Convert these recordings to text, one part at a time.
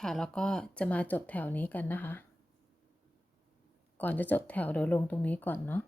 ค่ะ แล้วก็จะมาจบแถวนี้กันนะคะ ก่อนจะจบแถวเดี๋ยวลงตรงนี้ก่อนเนาะ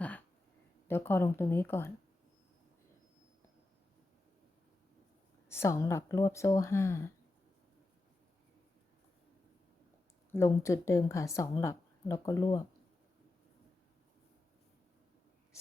ค่ะเดี๋ยวขอลงตรงนี้ก่อนสองหลักรวบโซ่ห้าลงจุดเดิมค่ะสองหลักแล้วก็รวบ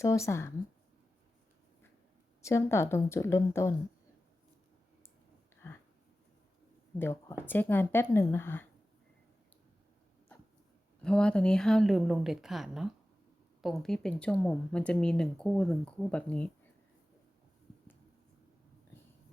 โซ่สามเชื่อมต่อตรงจุดเริ่มต้นค่ะเดี๋ยวขอเช็คงานแป๊บหนึ่งนะคะ เพราะว่าตรงนี้ห้ามลืมลงเด็ดขาดเนาะ ตรงที่เป็นช่วงมุมมันจะมีหนึ่งคู่หนึ่งคู่แบบนี้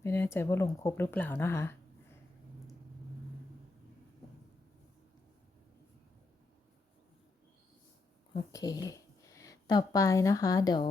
ไม่แน่ใจว่าลงครบหรือเปล่านะคะโอเค ต่อไปนะคะเดี๋ยว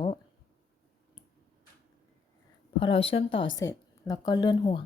พอเราเชื่อมต่อเสร็จแล้วก็เลื่อนห่วง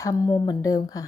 ทำมุมเหมือนเดิมค่ะ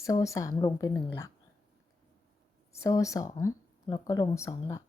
โซ่สามลงไปหนึ่งหลัก โซ่สองแล้วก็ลงสองหลัก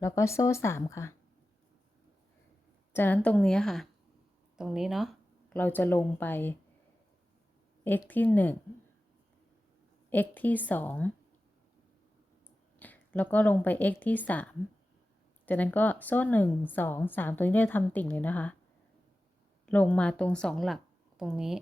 แล้วก็โซ่สามค่ะ จากนั้นตรงนี้ค่ะ ตรงนี้เนาะเราจะลงไป x ที่หนึ่ง x ที่สองแล้วก็ลงไป x ที่สามจากนั้นก็โซ่หนึ่งสองสามตัวนี้เราทำติ่งเลยนะคะ ลงมาตรงสองหลักตรงนี้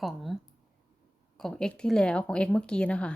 ของของ x ที่แล้วของ x เมื่อกี้นะคะ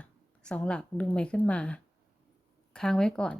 สองหลักดึงไปขึ้นมา ค้างไว้ก่อน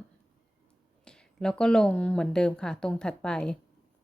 แล้วก็ลงเหมือนเดิมค่ะ ตรงถัดไป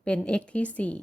เป็น x ที่สี่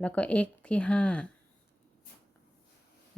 แล้วก็ x ที่ห้า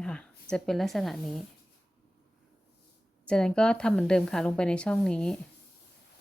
นะคะจะเป็นลักษณะนี้ จากนั้นก็ทำเหมือนเดิมค่ะลงไปในช่องนี้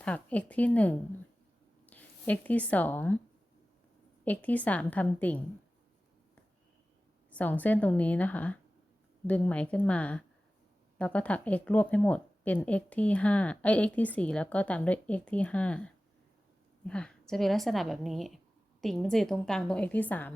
ถัก x ที่หนึ่ง x ที่สอง x ที่สามทำติ่งสองเส้นตรงนี้นะคะ ดึงไหมขึ้นมา แล้วก็ถัก x รวบให้หมด เป็น x ที่ห้าเอ้ย x ที่สี่แล้วก็ตามด้วย x ที่ห้าค่ะจะเป็นลักษณะแบบนี้ ติ่งมันจะอยู่ตรงกลางตรง x ที่สาม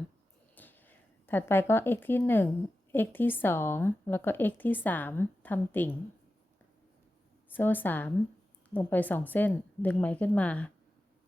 ถัดไปก็ x ที่หนึ่ง x ที่สองแล้วก็ x ที่สามทำติ่ง โซ่สามลงไปสองเส้น ดึงไหมขึ้นมา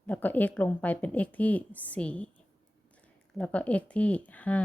แล้วก็ x ลงไปเป็น x ที่สี่แล้วก็ x ที่ห้า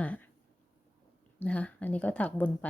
นะคะ อันนี้ก็ถักบนไป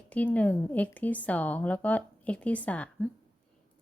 x ที่หนึ่ง x ที่สองแล้วก็ x ที่สาม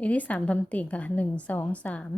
x ที่สามทำติ่งค่ะหนึ่งสองสาม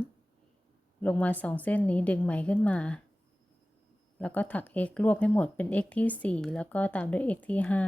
ลงมาสองเส้นนี้ดึงไหมขึ้นมา แล้วก็ถัก x รวบให้หมดเป็น x ที่สี่แล้วก็ตามด้วย x ที่ห้า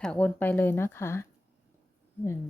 ถักวนไปเลยนะคะหนึ่ง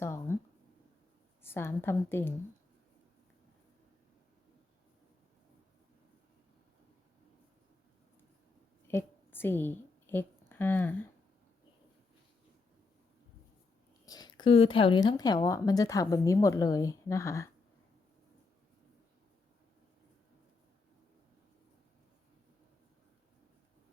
สองสามทำติ่ง x สี่ x ห้าคือแถวนี้ทั้งแถวอะมันจะถักแบบนี้หมดเลยนะคะ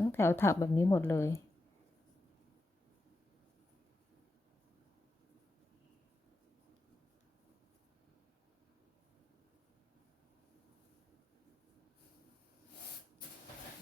ทั้งแถวถักแบบนี้หมดเลย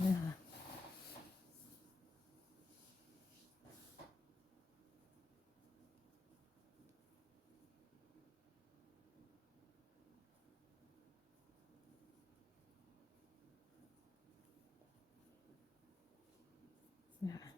นะคะ นะคะ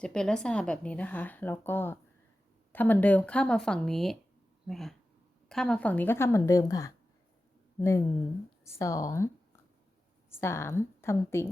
จะเป็นลักษณะแบบนี้นะคะ แล้วก็ทำเหมือนเดิมข้ามมาฝั่งนี้นะคะข้ามมาฝั่งนี้ก็ทำเหมือนเดิมค่ะหนึ่งสองสามทำติ่ง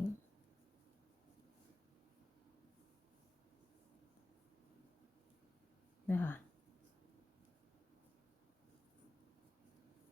นะคะ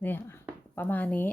เนี่ย ประมาณนี้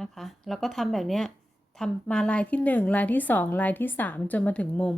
นะคะ แล้วก็ทำแบบเนี้ย ทำมาลายที่หนึ่งลายที่สองลายที่สามจนมาถึงมุม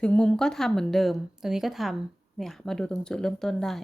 ถึงมุมก็ทำเหมือนเดิม ตรงนี้ก็ทำเนี่ยมาดูตรงจุดเริ่มต้นได้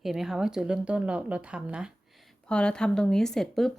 เห็นไหมคะว่าจุดเริ่มต้นเราเราทำนะ พอเราทำตรงนี้เสร็จปุ๊บ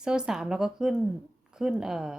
โซ่สามเราก็ขึ้นขึ้นเอ่อ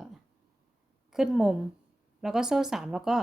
ขึ้นมุม แล้วก็โซ่สามแล้วก็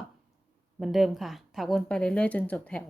เหมือนเดิมค่ะถักวนไปเรื่อยๆจนจบแถว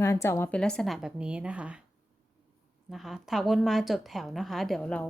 งานจะออกมาเป็นลักษณะแบบนี้นะคะนะคะถักวนมาจบแถวนะคะ เดี๋ยวเรา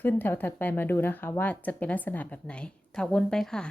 ขึ้นแถวถัดไปมาดูนะคะว่าจะเป็นลักษณะแบบไหนถักวนไปค่ะ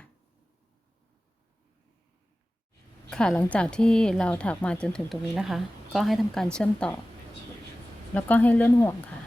ค่ะหลังจากที่เราถักมาจนถึงตรงนี้นะคะ ก็ให้ทำการเชื่อมต่อ แล้วก็ให้เลื่อนห่วงค่ะ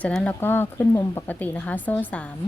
จากนั้นเราก็ขึ้นมุมปกตินะคะ โซ่สาม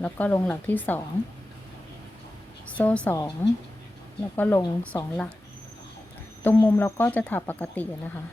แล้วก็ลงหลักที่สองโซ่สองแล้วก็ลงสองหลัก ตรงมุมเราก็จะถักปกตินะคะ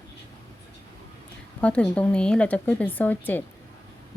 พอถึงตรงนี้เราจะขึ้นเป็นโซ่เจ็ด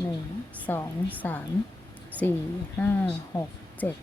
หนึ่งสองสามสี่ห้าหกเจ็ด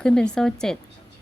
ขึ้นเป็นโซ่เจ็ด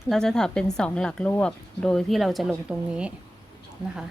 เราจะถักเป็นสองหลักรวบโดยที่เราจะลงตรงนี้นะคะ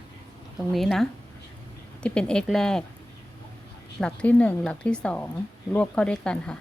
ตรงนี้นะ ที่เป็น x แรก หลักที่หนึ่งหลักที่สองรวบเข้าด้วยกันค่ะ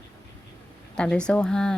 ตามด้วยโซ่ห้า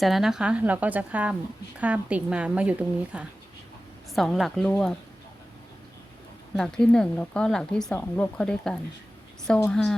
จากนั้นนะคะเราก็จะข้ามข้ามติ่งมามาอยู่ตรงนี้ค่ะสองหลักรวบ หลักที่หนึ่งแล้วก็หลักที่สองรวบเข้าด้วยกัน โซ่ห้า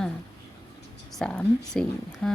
สามสี่ห้า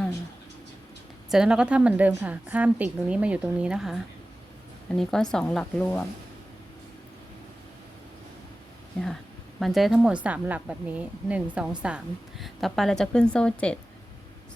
จากนั้นเราก็ทำเหมือนเดิมค่ะ ข้ามติ่งตรงนี้มาอยู่ตรงนี้นะคะ อันนี้ก็สองหลักรวบนี่ค่ะมันจะได้ทั้งหมดสามหลักแบบนี้หนึ่งสองสามต่อไปเราจะขึ้นโซ่เจ็ด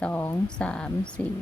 สองสามสี่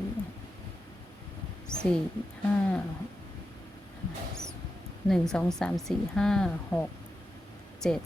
สี่ห้าหนึ่งสองสามสี่ห้าหก เจ็ด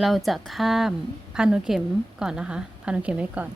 เราจะข้ามพันหัวเข็มก่อนนะคะ พันหัวเข็มไว้ก่อน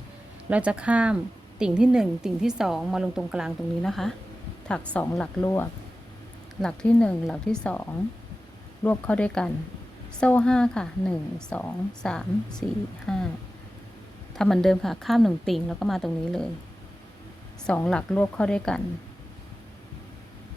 เราจะข้ามติ่งที่หนึ่งติ่งที่สองมาลงตรงกลางตรงนี้นะคะ ถักสองหลักรวบ หลักที่หนึ่งหลักที่สองรวบเข้าด้วยกัน โซ่ห้าค่ะหนึ่งสองสามสี่ห้าทำเหมือนเดิมค่ะ ข้ามหนึ่งติ่งแล้วก็มาตรงนี้เลยสองหลักรวบเข้าด้วยกัน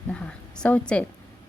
นะคะ โซ่เจ็ด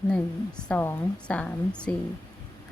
หนึ่งสองสามสี่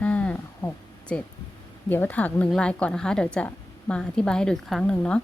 ห้าหกเจ็ดเดี๋ยวถักหนึ่งลายก่อนนะคะ เดี๋ยวจะมาอธิบายให้ดูอีกครั้งหนึ่งเนาะ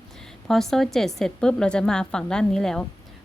พอโซ่เจ็ดเสร็จปุ๊บเราจะมาฝั่งด้านนี้แล้ว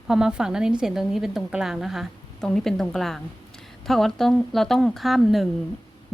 พอมาฝั่งด้านนี้ที่เห็นตรงนี้เป็นตรงกลางนะคะ ตรงนี้เป็นตรงกลางเท่าว่าต้องเราต้องข้ามหนึ่ง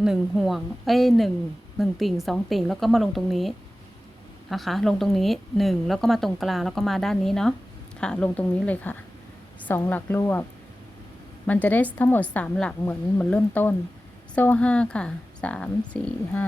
หนึ่งห่วง เอ้ยหนึ่งหนึ่งติ่งสองติ่งแล้วก็มาลงตรงนี้นะคะ ลงตรงนี้หนึ่งแล้วก็มาตรงกลางแล้วก็มาด้านนี้เนาะค่ะ ลงตรงนี้เลยค่ะสองหลักรวบมันจะได้ทั้งหมดสามหลักเหมือนเหมือนเริ่มต้น โซ่ห้าค่ะสามสี่ห้า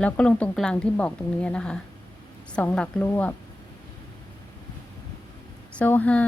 แล้วก็ลงตรงกลางที่บอกตรงนี้นะคะสองหลักรวบ โซ่ห้า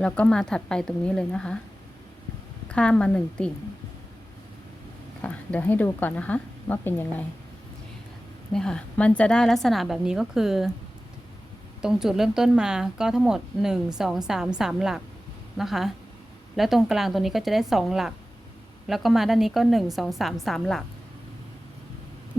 แล้วก็มาถัดไปตรงนี้เลยนะคะ ข้ามมาหนึ่งติ่งค่ะ เดี๋ยวให้ดูก่อนนะคะ ว่าเป็นยังไงนี่ค่ะ มันจะได้ลักษณะแบบนี้ก็คือ ตรงจุดเริ่มต้นมาก็ทั้งหมดหนึ่งสองสามสามหลักนะคะ แล้วตรงกลางตรงนี้ก็จะได้สองหลัก แล้วก็มาด้านนี้ก็หนึ่งสองสามสามหลัก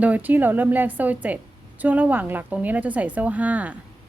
โดยที่เราเริ่มแรกโซ่เจ็ดช่วงระหว่างหลักตรงนี้เราจะใส่โซ่ห้า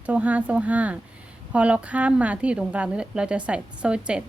โซ่ห้าโซ่ห้าพอเราข้ามมาที่อยู่ตรงกลางนี้เราจะใส่โซ่เจ็ด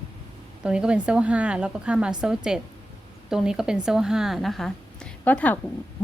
ตรงนี้ก็เป็นโซ่ห้าแล้วก็ข้ามมาโซ่เจ็ดตรงนี้ก็เป็นโซ่ห้านะคะ ก็ถัก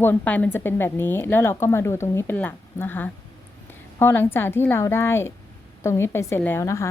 วนไปมันจะเป็นแบบนี้ แล้วเราก็มาดูตรงนี้เป็นหลักนะคะ พอหลังจากที่เราได้ตรงนี้ไปเสร็จแล้วนะคะ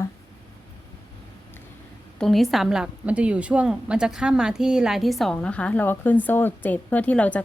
ตรงนี้สามหลักมันจะอยู่ช่วงมันจะข้ามมาที่ลายที่สองนะคะ เราก็ขึ้นโซ่เจ็ดเพื่อที่เราจะ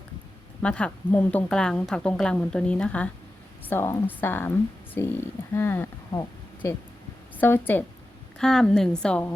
มาถักมุมตรงกลาง ถักตรงกลางเหมือนตัวนี้นะคะสองสามสี่ห้าหกเจ็ดโซ่เจ็ดข้ามหนึ่งสอง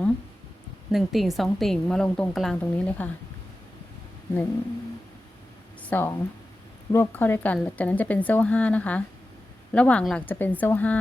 หนึ่งติ่งสองติ่งมาลงตรงกลางตรงนี้เลยค่ะหนึ่งสองรวบเข้าด้วยกัน จากนั้นจะเป็นโซ่ห้านะคะ ระหว่างหลักจะเป็นโซ่ห้า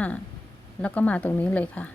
แล้วก็มาตรงนี้เลยค่ะ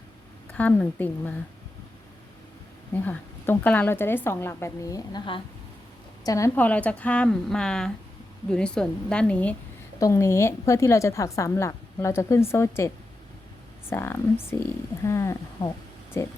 ข้ามหนึ่งติ่งมา นี่ค่ะ ตรงกลางเราจะได้สองหลักแบบนี้นะคะ จากนั้นพอเราจะข้ามมาอยู่ในส่วนด้านนี้ ตรงนี้เพื่อที่เราจะถักสามหลัก เราจะขึ้นโซ่เจ็ดสามสี่ห้าหกเจ็ด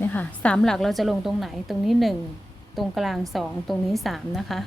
นี่ค่ะสามหลักเราจะลงตรงไหน ตรงนี้หนึ่งตรงกลางสองตรงนี้สามนะคะ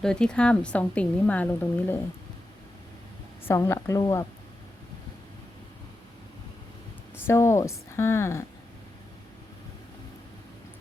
โดยที่ข้ามสองติ่งนี้มาลงตรงนี้เลยสองหลักรวบ โซ่ห้า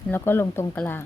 แล้วก็ลงตรงกลาง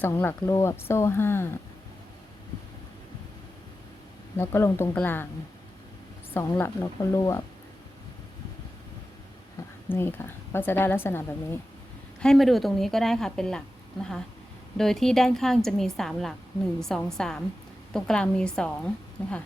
สองหลักรวบโซ่ห้าแล้วก็ลงตรงกลางสองหลักแล้วก็รวบนี่ค่ะ ก็จะได้ลักษณะแบบนี้ ให้มาดูตรงนี้ก็ได้ค่ะเป็นหลักนะคะ โดยที่ด้านข้างจะมีสามหลักหนึ่งสองสามตรงกลางมีสองนะคะ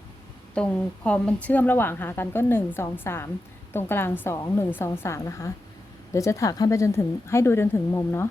ตรงพอมันเชื่อมระหว่างหากันก็หนึ่งสองสามตรงกลางสองหนึ่งสองสามนะคะ เดี๋ยวจะถักให้ไปจนถึงให้ดูจนถึงมุมเนาะ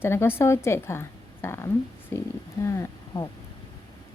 จากนั้นก็โซ่เจ็ดค่ะสามสี่ห้าหก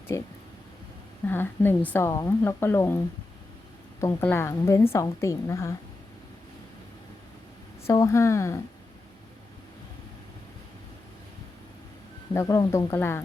เจ็ดนะคะหนึ่งสองแล้วก็ลงตรงกลางเว้นสองติ่งนะคะ โซ่ห้าแล้วก็ลงตรงกลาง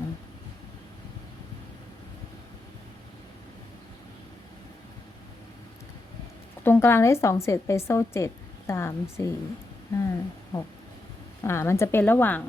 ตรงกลางได้สองเสร็จไปโซ่เจ็ดสามสี่ ห้าหกอ่า มันจะเป็นระหว่าง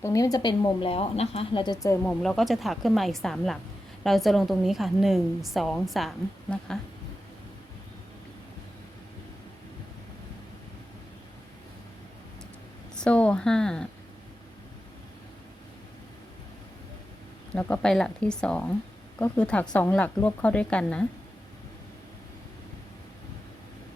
ตรงนี้มันจะเป็นมุมแล้วนะคะ เราจะเจอมุมเราก็จะถักขึ้นมาอีกสามหลัก เราจะลงตรงนี้ค่ะหนึ่งสองสามนะคะโซ่ห้าแล้วก็ไปหลักที่สองก็คือถักสองหลักรวบเข้าด้วยกันนะ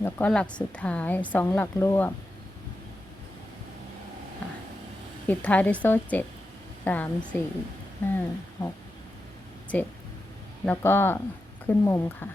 แล้ว ก็หลักสุดท้ายสองหลักรวบปิดท้ายด้วยโซ่เจ็ดสามสี่ห้าหกเจ็ดแล้วก็ขึ้นมุมค่ะ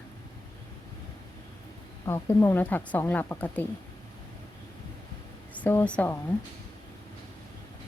อ๋อขึ้นมุมแล้วถักสองหลักปกติ โซ่สอง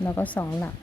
แล้วก็สองหลัก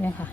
เนี่ยค่ะ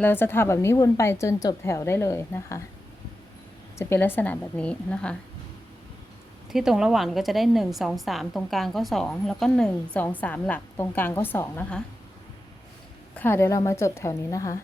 เราจะทำแบบนี้วนไปจนจบแถวได้เลยนะคะ จะเป็นลักษณะแบบนี้นะคะ ที่ตรงระหว่างก็จะได้หนึ่งสองสามตรงกลางก็สองแล้วก็หนึ่งสองสามหลักตรงกลางก็สองนะคะ ค่ะเดี๋ยวเรามาจบแถวนี้นะคะ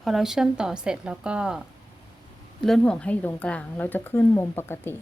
พอเราเชื่อมต่อเสร็จแล้วก็เลื่อนห่วงให้อยู่ตรงกลาง เราจะขึ้นมุมปกติ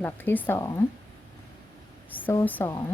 หลักที่สองโซ่สอง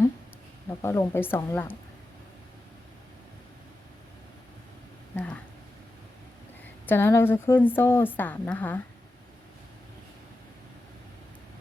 แล้วก็ลงไปสองหลักนะคะ จากนั้นเราจะขึ้นโซ่สามนะคะ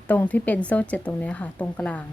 ตรงที่เป็นโซ่เจ็ดตรงนี้ค่ะ ตรงกลาง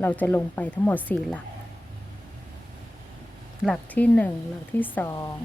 เราจะลงไปทั้งหมดสี่หลัก หลักที่หนึ่งหลักที่สอง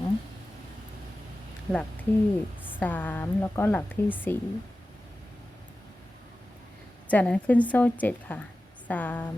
หลักที่สามแล้วก็หลักที่สี่จากนั้นขึ้นโซ่เจ็ดค่ะสาม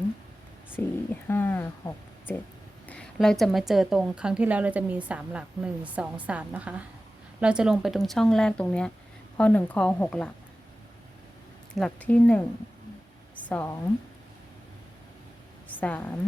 สี่ห้าหกเจ็ดเราจะมาเจอตรงครั้งที่แล้วเราจะมีสามหลักหนึ่งสองสามนะคะ เราจะลงไปตรงช่องแรกตรงเนี้ย พอหนึ่งคอหกหลัก หลักที่หนึ่งสองสาม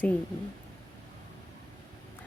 สี่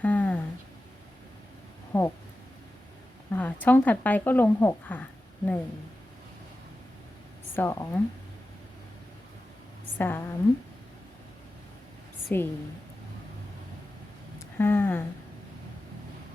ห้าหกนะคะช่องถัดไปก็ลงหกค่ะหนึ่งสองสามสี่ห้า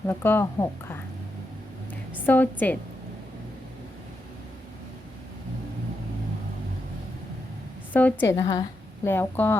แล้วก็หกค่ะ โซ่เจ็ดโซ่เจ็ดนะคะ แล้วก็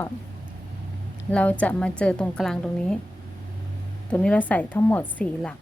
เราจะมาเจอตรงกลางตรงนี้ ตรงนี้เราใส่ทั้งหมดสี่หลัก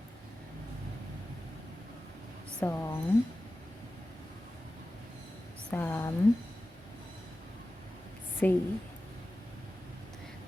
สองสามสี่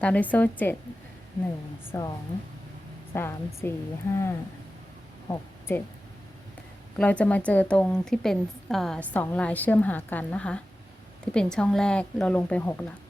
ตามด้วยโซ่เจ็ดหนึ่งสอง สามสี่ห้าหกเจ็ดเราจะมาเจอตรงที่เป็นอสองลายเชื่อมหากันนะคะ ที่เป็นช่องแรกเราลงไปหกหลัก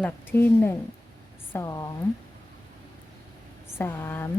หลักที่หนึ่งสองสาม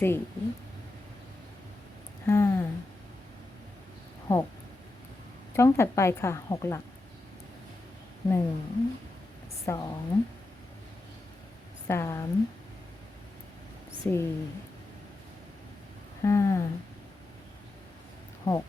สี่ห้าหกช่องถัดไปค่ะหกหลักหนึ่งสองามสี่ห้าหก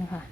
นะคะ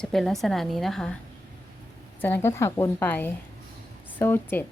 จะเป็นลักษณะนี้นะคะ จากนั้นก็ถักวนไป โซ่เจ็ด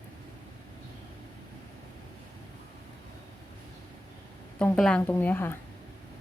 ตรงกลางตรงนี้ค่ะ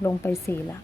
ลงไปสี่หลัก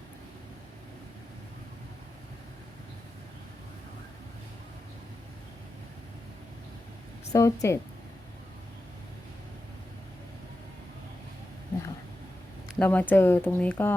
ซ่เจ็ดนะคะเรามาเจอตรงนี้ก็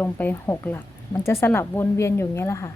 ลงไปหกหลัก มันจะสลับวนเวียนอยู่เงี้ยแหละค่ะ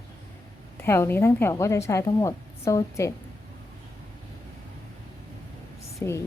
แถวนี้ทั้งแถวก็จะใช้ทั้งหมดโซ่เจ็ดสี่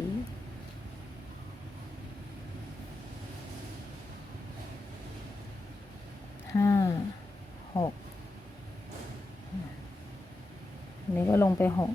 ห้าหกนนี้ก็ลงไปหก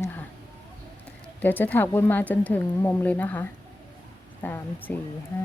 นะคะ เดี๋ยวจะถักวนมาจนถึงมุมเลยนะคะสามสี่ห้า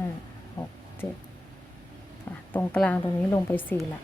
หกเจ็ดค่ะตรงกลางตรงนี้ลงไปสี่หลัก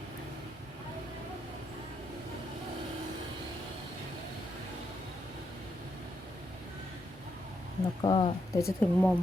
แล้วก็เดี๋ยวจะถึงมุม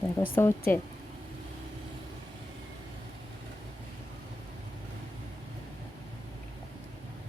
แล้วก็โซ่เจ็ด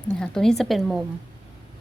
นะคะตัวนี้จะเป็นมุม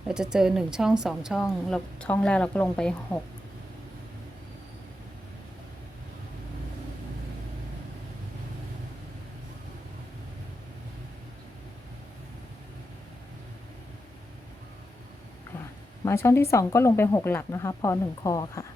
เราจะเจอหนึ่งช่องสองช่องแล้วช่องแรกเราก็ลงไปหกมาช่องที่สองก็ลงไปหกหลักนะคะ พอหนึ่งคอค่ะ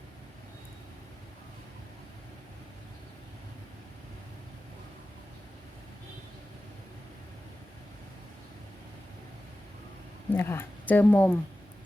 เจอมุม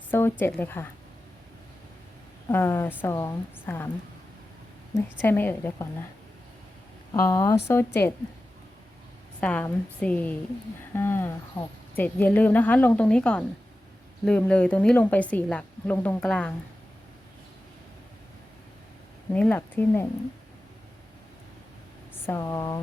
โซ่เจ็ดเลยค่ะ เอ่อสองสามนี่ใช่ไหมเอ่ยเดี๋ยวก่อนนะ อ๋อ โซ่เจ็ดสามสี่ห้าหกเจ็ดอย่าลืมนะคะ ลงตรงนี้ก่อน ลืมเลยตรงนี้ลงไปสี่หลักลงตรงกลาง นี่หลักที่หนึ่งสอง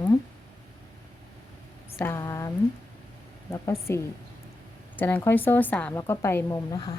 สามแล้วก็สี่ จากนั้นค่อยโซ่สามแล้วก็ไปมุมนะคะ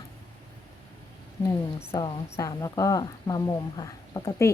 หนึ่งสองสามแล้วก็มามุมค่ะ ปกติ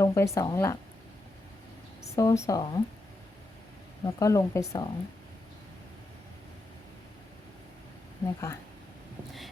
ลงไปสองหลัก โซ่สองแล้วก็ลงไปสองนะคะ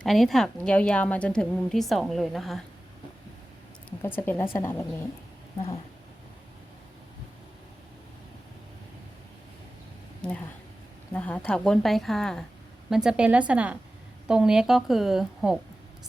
อันนี้ถักยาวๆมาจนถึงมุมที่สองเลยนะคะ มันก็จะเป็นลักษณะแบบนี้นะคะนะคะนะคะถักวนไปค่ะ มันจะเป็นลักษณะตรงนี้ก็คือหก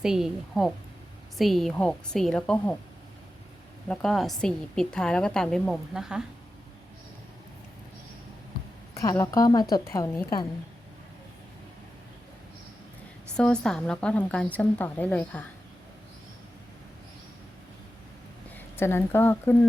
สี่หกสี่หกสี่แล้วก็หกแล้วก็สี่ปิดท้ายแล้วก็ตามด้วยมุมนะคะ ค่ะแล้วก็มาจบแถวนี้กัน โซ่สามแล้วก็ทำการเชื่อมต่อได้เลยค่ะ จากนั้นก็ขึ้น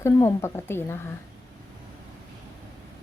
ขึ้นมุมปกตินะคะ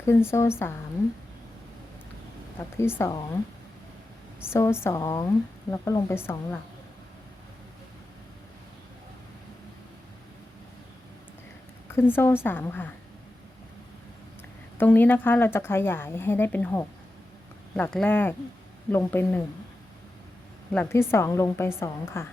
ขึ้นโซ่สาม หลักที่สองโซ่สองแล้วก็ลงไปสองหลัก ขึ้นโซ่สามค่ะ ตรงนี้นะคะเราจะขยายให้ได้เป็นหกหลักแรกลงไปหนึ่งหลักที่สองลงไปสองค่ะ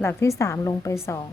หลักที่สามลงไปสอง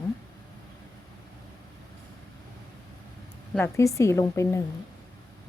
หลักที่สี่ลงไปหนึ่ง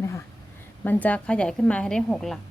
นะคะ มันจะขยายขึ้นมาให้ได้หกหลัก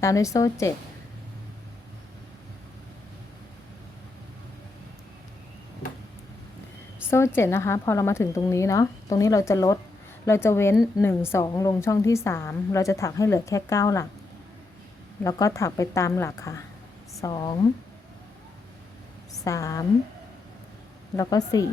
ตามด้วยโซ่เจ็ดโซ่เจ็ดนะคะ พอเรามาถึงตรงนี้เนาะ ตรงนี้เราจะลด เราจะเว้นหนึ่งสองลงช่องที่สามเราจะถักให้เหลือแค่เก้าหลัก แล้วก็ถักไปตามหลักค่ะสองสามแล้วก็สี่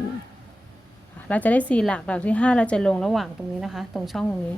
เราจะได้สี่หลักหลักที่ห้าเราจะลงระหว่างตรงนี้นะคะ ตรงช่องตรงนี้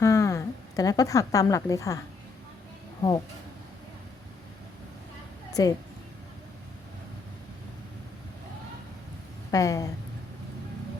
ห้าจากนั้นก็ถักตามหลักเลยค่ะหกเจ็ด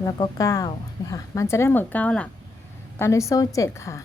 แล้วก็เก้านะคะมันจะได้หมดเก้าหลักตามด้วยโซ่เจ็ดค่ะ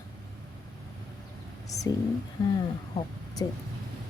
สี่ห้าหกเจ็ด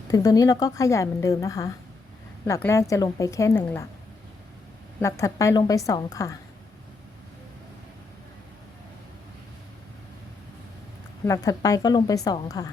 ถึงตรงนี้เราก็ขยายเหมือนเดิมนะคะ หลักแรกจะลงไปแค่หนึ่งหลัก หลักถัดไปลงไปสองค่ะ หลักถัดไปก็ลงไปสองค่ะ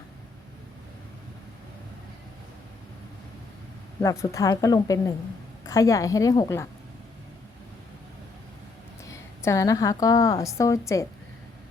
หลักสุดท้ายก็ลงเป็นหนึ่งขยายให้ได้หกหลัก จากนั้นนะคะก็โซ่เจ็ด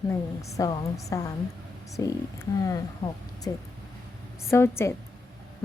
หนึ่งสองสามสี่ห้าหกเจ็ดโซ่เจ็ด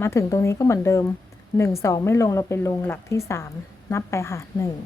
มาถึงตรงนี้ก็เหมือนเดิมหนึ่งสองไม่ลงเราไปลงหลักที่สาม นับไปค่ะหนึ่ง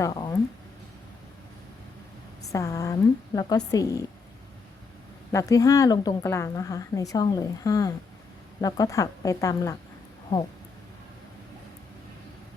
สองสามแล้วก็สี่หลักที่ห้าลงตรงกลางนะคะ ในช่องเลยห้าแล้วก็ถักไปตามหลักหก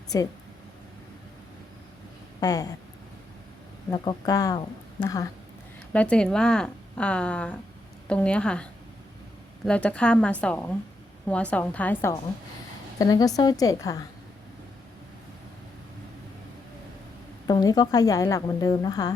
เจ็ดแปดแล้วก็เก้านะคะ เราจะเห็นว่าาตรงนี้ค่ะ เราจะข้ามมาสองหัวสองท้ายสองจากนั้นก็โซ่เจ็ดค่ะ ตรงนี้ก็ขยายหลักเหมือนเดิมนะคะ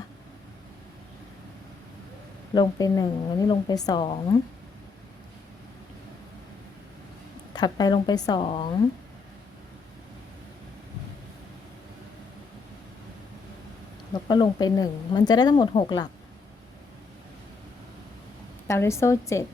ลงไปหนึ่งอันนี้ลงไปสอง ถัดไปลงไปสองแล้วก็ลงไปหนึ่ง มันจะได้ทั้งหมดหกหลักตามด้วยโซ่เจ็ด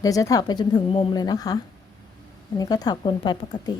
เดี๋ยวจะถักไปจนถึงมุมเลยนะคะ อันนี้ก็ถักวนไปปกติ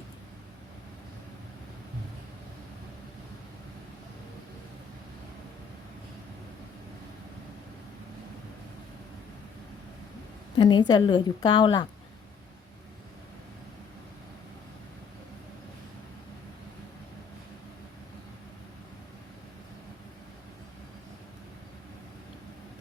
อันนี้จะเหลืออยู่เก้าหลัก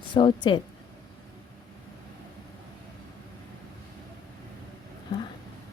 โซ่เจ็ด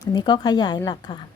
อันนี้ก็ขยายหลักค่ะ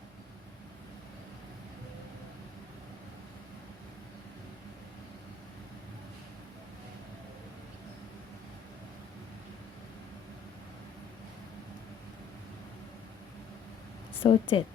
โซ่เจ็ด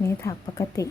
นี้ถักปกติ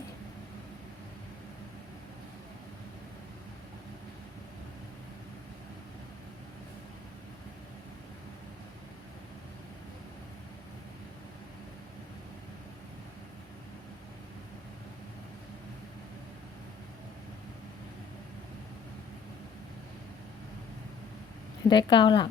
ได้เก้าหลัก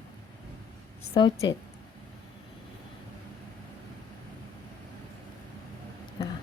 โซ่เจ็ด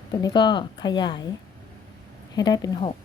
ตัวนี้ก็ขยายให้ได้เป็นหก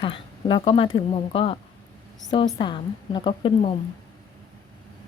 ค่ะแล้วก็มาถึงมุมก็โซ่สามแล้วก็ขึ้นมุม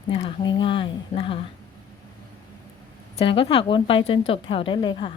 เนี่ยค่ะง่ายๆนะคะ จากนั้นก็ถักวนไปจนจบแถวได้เลยค่ะ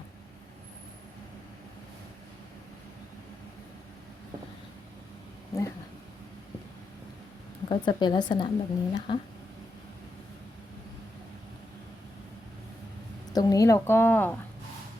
นี่ค่ะก็จะเป็นลักษณะแบบนี้นะคะ ตรงนี้เราก็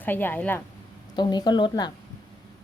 ขยายหลัก ตรงนี้ก็ลดหลัก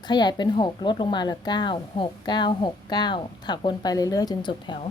ขยายเป็นหกลดลงมาเหลือเก้าหกเก้าหกเก้าถักวนไปเรื่อยๆ จนจบแถว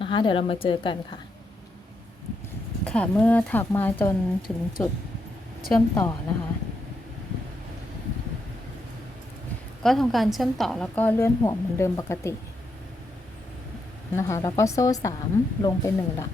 นะคะ เดี๋ยวเรามาเจอกันค่ะ ค่ะเมื่อถักมาจนถึงจุดเชื่อมต่อนะคะ ก็ทำการเชื่อมต่อแล้วก็เลื่อนห่วงเหมือนเดิมปกตินะคะ แล้วก็โซ่สามลงไปหนึ่งหลัก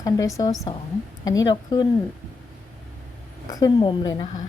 ขั้นด้วยโซ่สองอันนี้เราขึ้น ขึ้นมุมเลยนะคะ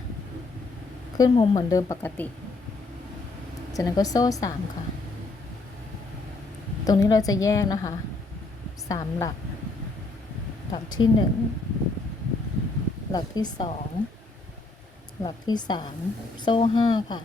ขึ้นมุมเหมือนเดิมปกติจากนั้นก็โซ่สามค่ะ ตรงนี้เราจะแยกนะคะสามหลัก หลักที่หนึ่งหลักที่สองหลักที่สามโซ่ห้าค่ะ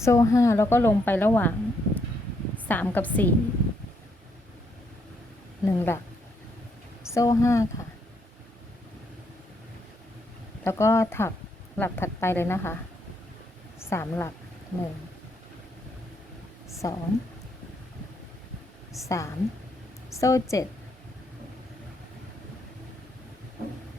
โซ่ห้าแล้วก็ลงไประหว่างสามกับสี่หนึ่งหลัก โซ่ห้าค่ะ แล้วก็ถัก หลักถัดไปเลยนะคะสามหลักหนึ่งสองสามโซ่เจ็ด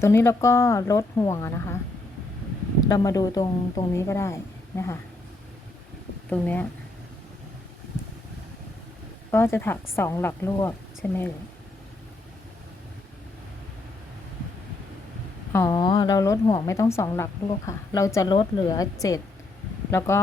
ตรงนี้เราก็ลดห่วงนะคะ เรามาดูตรงตรงนี้ก็ได้นะคะ ตรงเนี้ยก็จะถักสองหลักรวบใช่ไหมเอ่ย อ๋อ เราลดห่วงไม่ต้องสองหลักลูกค่ะ เราจะลดเหลือเจ็ดแล้วก็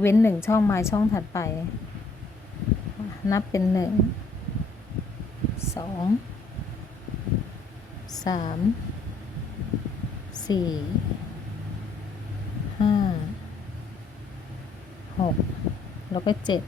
เว้นหนึ่งช่องไม้ช่องถัดไป นับเป็นหนึ่งสองสามสี่ห้าหกแล้วก็เจ็ด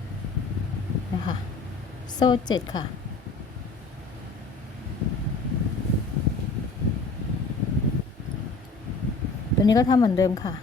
นะคะ โซ่เจ็ดค่ะ ตัวนี้ก็ทำเหมือนเดิมค่ะ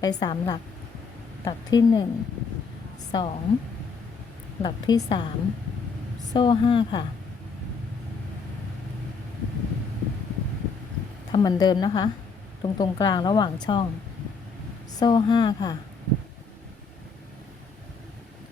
ไปสามหลัก หลักที่หนึ่งสองหลักที่สามโซ่ห้าค่ะทำเหมือนเดิมนะคะ ตรงตรงกลางระหว่างช่อง โซ่ห้าค่ะ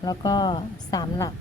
แล้วก็สามหลัก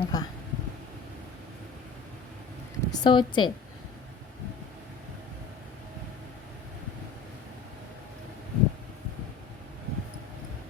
นะคะ โซ่เจ็ด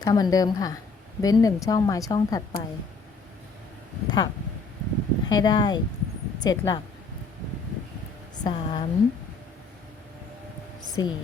ทำเหมือนเดิมค่ะ เว้นหนึ่งช่องม้ช่องถัดไป ถักให้ได้เจ็ดหลักสามสี่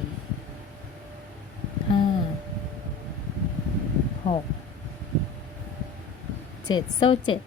ห้าหกเจ็ดโซ่เจ็ด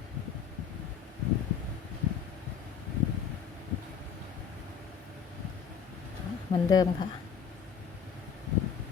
เห มือนเดิมค่ะ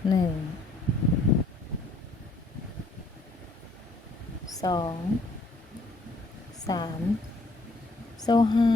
หนึ่งสองสามโซ่ห้า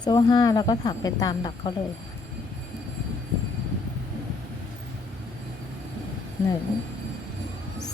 โซ่ห้าแล้วก็ถักไปตามหลักเขาเลยหนึ่ง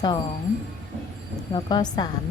สอง แล้วก็สาม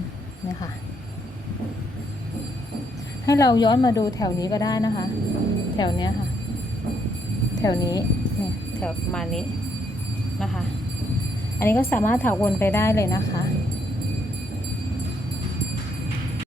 เนี่ยค่ะให้เราย้อนมาดูแถวนี้ก็ได้นะคะ แถวเนี้ยค่ะ แถวนี้เนี่ยแถวประมาณนี้นะคะ อันนี้ก็สามารถถากวนไปได้เลยนะคะ